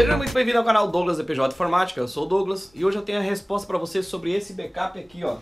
Seja muito bem-vindo ao canal Douglas EPJ Informática, eu sou o Douglas e hoje eu tenho a resposta para vocês sobre esse backup aqui, ó.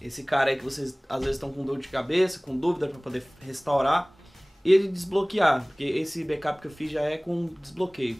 Esse cara aí que vocês às vezes estão com dor de cabeça, com dúvida para poder restaurar e ele desbloquear, porque esse backup que eu fiz já é com desbloqueio.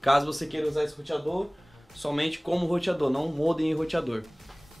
Caso você queira usar esse roteador somente como roteador, não modem e roteador.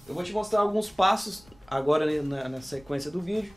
Eu vou te mostrar alguns passos agora na sequência do vídeo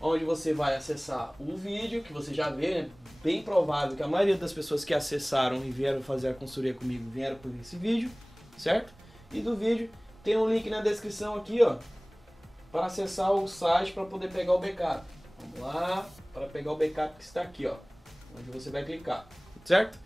onde você vai acessar o vídeo, que você já vê, né? bem provável que a maioria das pessoas que acessaram e vieram fazer a consultoria comigo vieram por esse vídeo, certo? E do vídeo tem um link na descrição aqui, ó, para acessar o site para poder pegar o backup. Vamos lá, para pegar o backup que está aqui, ó, onde você vai clicar, certo?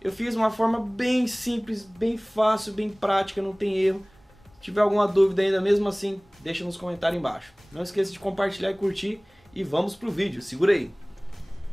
Eu fiz uma forma bem simples, bem fácil, bem prática, não tem erro. Se tiver alguma dúvida ainda mesmo assim, deixa nos comentários embaixo. Não esqueça de compartilhar e curtir e vamos pro vídeo, segura aí.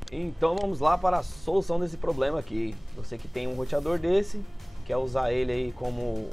Então vamos lá para a solução desse problema aqui. Você que tem um roteador desse, quer usar ele aí como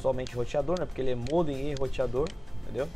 somente roteador, né? Porque ele é modem e roteador, entendeu?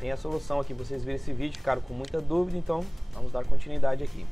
Tem a solução aqui, vocês viram esse vídeo, ficaram com muita dúvida, então vamos dar continuidade aqui.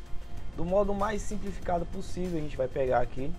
Do modo mais simplificado possível, a gente vai pegar aqui,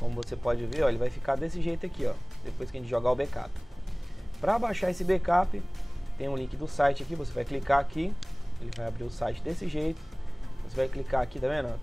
como você pode ver, ó, ele vai ficar desse jeito aqui, ó, depois que a gente jogar o backup. Para baixar esse backup, tem um link do site aqui, você vai clicar aqui, ele vai abrir o site desse jeito. Você vai clicar aqui, tá vendo?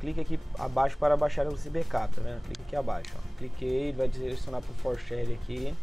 Clique aqui abaixo para baixar esse backup, tá vendo? Clique aqui abaixo, ó. Cliquei, ele vai direcionar para o ForShare aqui.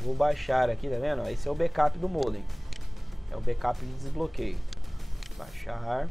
Vou baixar aqui, tá vendo? Esse é o backup do modem. É o backup de desbloqueio. Baixar.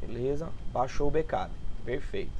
Beleza? Baixou o backup. Perfeito.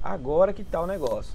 Agora que tá o negócio.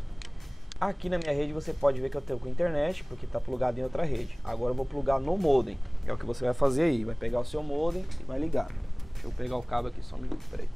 Aqui na minha rede você pode ver que eu tenho com internet, porque está plugado em outra rede. Agora eu vou plugar no modem. É o que você vai fazer aí. Vai pegar o seu modem e vai ligar. Deixa eu pegar o cabo aqui só um minuto, peraí.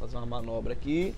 Fazer uma manobra aqui.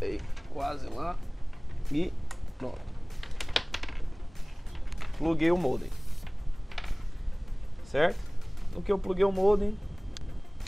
Aí, quase lá. E pronto. Pluguei o modem. Certo? No que eu pluguei o modem,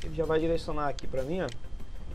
ele já vai direcionar aqui para mim, ó,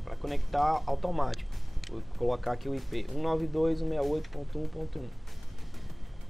para conectar automático. Vou colocar aqui o IP 192.168.1.1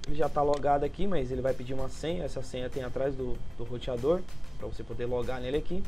Ele já está logado aqui, mas ele vai pedir uma senha. Essa senha tem atrás do, do roteador para você poder logar nele aqui.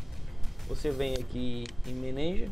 Você vem aqui em Manager,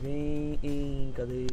vem em cadê?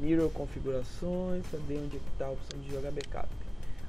Mirror configurações, cadê onde está a opção de jogar backup?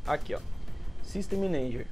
Aqui ó, System Manager.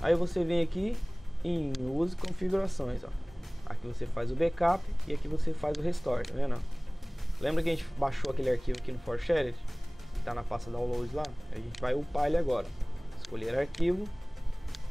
Aí você vem aqui em Use configurações, ó. Aqui você faz o backup e aqui você faz o restore, tá vendo? Lembra que a gente baixou aquele arquivo aqui no ForShared? Que tá na pasta downloads lá? A gente vai upar ele agora. Escolher arquivo,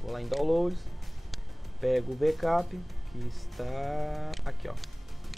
vou lá em downloads, pego o backup que está aqui ó.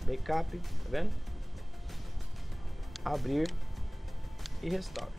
Backup, tá vendo? Abrir e restore.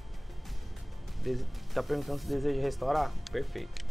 Está perguntando se deseja restaurar? Perfeito.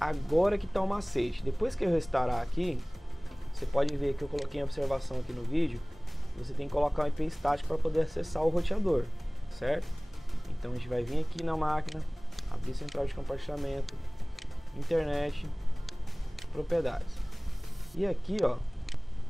Agora que está o macete. Depois que eu restaurar aqui, você pode ver que eu coloquei em observação aqui no vídeo, você tem que colocar um IP estático para poder acessar o roteador, certo? Então a gente vai vir aqui na máquina, abrir central de compartilhamento, internet, propriedades. E aqui, ó,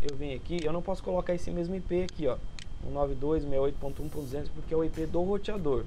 eu venho aqui, eu não posso colocar esse mesmo IP aqui, ó, 192.68.1.200 porque é o IP do roteador.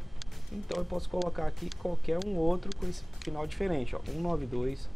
Então eu posso colocar aqui qualquer um outro com esse final diferente, ó, 192,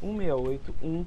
168,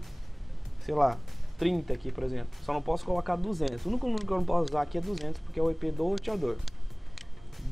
sei lá, 30 aqui, por exemplo. Só não posso colocar 200. O único número que eu não posso usar aqui é 200, porque é o IP do roteador.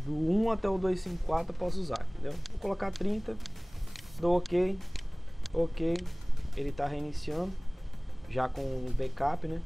Do 1 até o 254 eu posso usar, entendeu? Vou colocar 30, dou OK, OK, ele está reiniciando, já com o backup, né?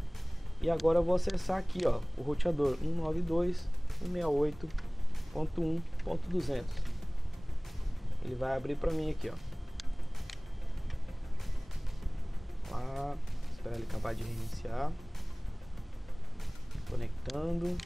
E agora eu vou acessar aqui, ó, o roteador 192.168.1.200. Ele vai abrir para mim aqui, ó. Lá, esperar ele acabar de reiniciar. Conectando.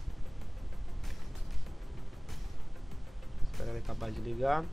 Esperar ele acabar de ligar.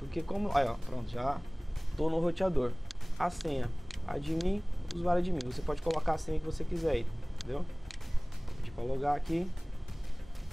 Porque como... Aí, ó, pronto, já tô no roteador. A senha, admin, usuário admin. Você pode colocar a senha que você quiser aí, entendeu? Vou para logar aqui.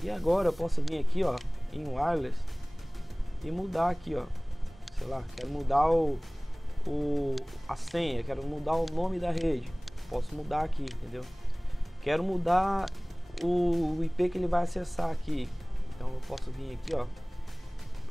E agora eu posso vir aqui, ó, em wireless e mudar aqui, ó. Sei lá, quero mudar o o, a senha, quero mudar o nome da rede, posso mudar aqui, entendeu? Quero mudar o, IP que ele vai acessar aqui, então eu posso vir aqui, ó,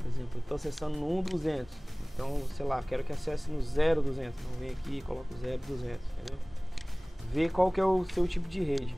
por exemplo, estou acessando no 1200, então, sei lá, quero que acesse no 0200, então vem aqui e coloco 0200, entendeu? Ver qual que é o seu tipo de rede.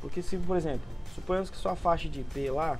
Porque se, por exemplo, suponhamos que sua faixa de IP lá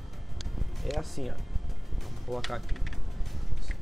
é assim, ó. Vamos colocar aqui.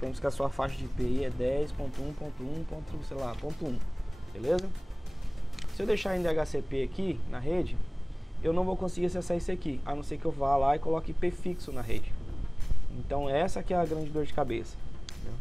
Suponhamos que a sua faixa de IP é 10.1.1. sei lá, ponto 1. Beleza? Se eu deixar em DHCP aqui na rede, eu não vou conseguir acessar isso aqui, a não ser que eu vá lá e coloque IP fixo na rede. Então essa que é a grande dor de cabeça. Entendeu?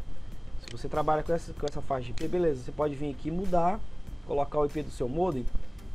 Se você trabalha com essa, com essa faixa de IP, beleza, você pode vir aqui mudar, colocar o IP do seu modem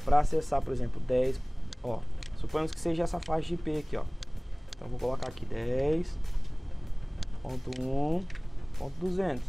para acessar, por exemplo, 10, ó, suponhamos que seja essa faixa de IP aqui, ó. Então vou colocar aqui 10.1.200.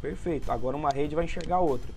Perfeito. Agora uma rede vai enxergar outra.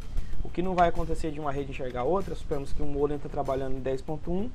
O que não vai acontecer de uma rede enxergar outra, suponhamos que um modem está trabalhando em 10.1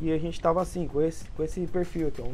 e a gente estava assim, com esse, com esse perfil aqui, ó,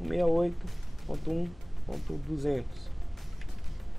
192.168.1.200.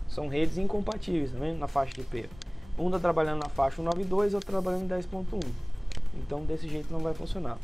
São redes incompatíveis, tá vendo? Na faixa de IP. Um está trabalhando na faixa 192, outro trabalhando em 10.1. Então desse jeito não vai funcionar.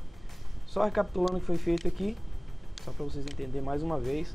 Só recapitulando o que foi feito aqui, só para vocês entenderem mais uma vez.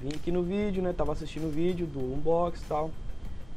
Vim aqui no vídeo, né? Tava assistindo o vídeo do unbox e tal.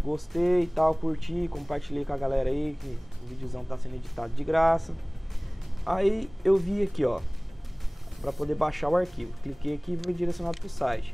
Gostei e tal, curti, compartilhei com a galera aí que o videozão tá sendo editado de graça. Aí eu vi aqui, ó, para poder baixar o arquivo. Cliquei aqui e foi direcionado para o site.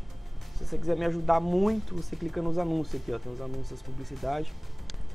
Se você quiser me ajudar muito, você clica nos anúncios aqui, ó, tem os anúncios publicidade.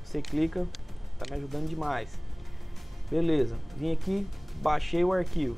Você clica, tá me ajudando demais. Beleza, vim aqui, baixei o arquivo.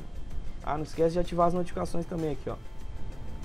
Ah, não esquece de ativar as notificações também aqui, ó.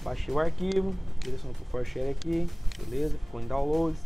Baixei o arquivo, direcionou pro ForShare aqui, beleza, ficou em downloads.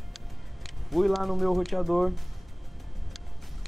Fui lá no meu roteador,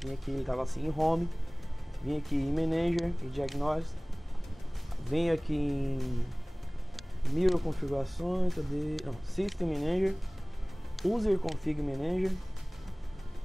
vim aqui, ele tava assim em home, vim aqui em Manager e Diagnosis, venho aqui em Mirror configurações, cadê? Não, System Manager, User Config Manager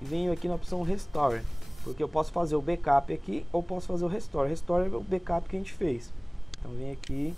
e venho aqui na opção Restore. Porque eu posso fazer o backup aqui ou posso fazer o restore. Restore é o backup que a gente fez. Então vem aqui,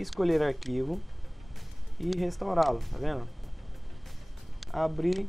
escolher arquivo e restaurá-lo, tá vendo? Abrir,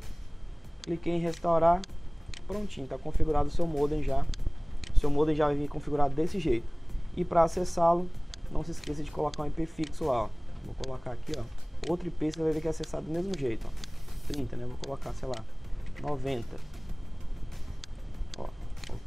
cliquei em restaurar, prontinho, está configurado o seu modem já. O seu modem já vai vir configurado desse jeito. E para acessá-lo, não se esqueça de colocar um IP fixo lá, ó. Vou colocar aqui, ó. Outro IP você vai ver que é acessado do mesmo jeito, ó. 30, né? Vou colocar, sei lá, 90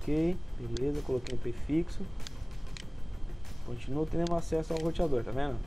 ok, beleza, coloquei um IP fixo. Continuo tendo acesso ao roteador, tá vendo?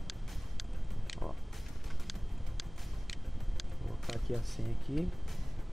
Ó. Vou colocar aqui a senha aqui.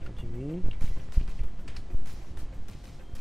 Admin.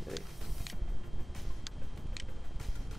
Peraí.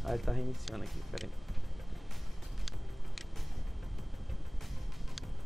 Ah, ele tá reiniciando aqui, peraí.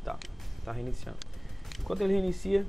Tá, tá reiniciando. Enquanto ele reinicia,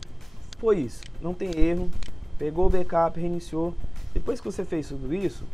foi isso. Não tem erro. Pegou o backup, reiniciou. Depois que você fez tudo isso,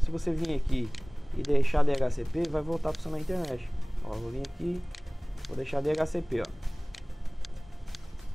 se você vir aqui e deixar DHCP, vai voltar a funcionar a internet. Ó, vou vir aqui, vou deixar DHCP, ó.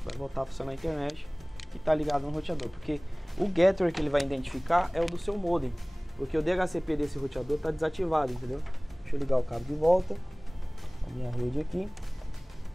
Vai voltar a funcionar a internet que está ligado no roteador, porque o gateway que ele vai identificar é o do seu modem, porque o DHCP desse roteador está desativado, entendeu? Deixa eu ligar o cabo de volta, a minha rede aqui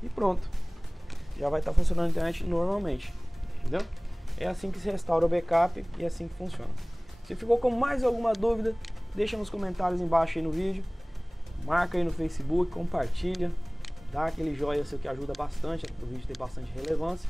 e pronto. Já vai estar tá funcionando a internet normalmente, entendeu? É assim que se restaura o backup e é assim que funciona. Se ficou com mais alguma dúvida, deixa nos comentários embaixo aí no vídeo. Marca aí no Facebook, compartilha, dá aquele joinha seu que ajuda bastante o vídeo ter bastante relevância.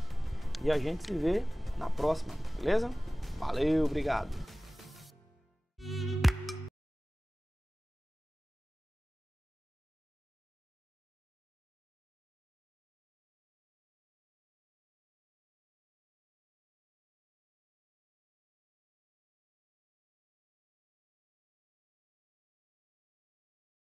E a gente se vê na próxima, beleza? Valeu, obrigado!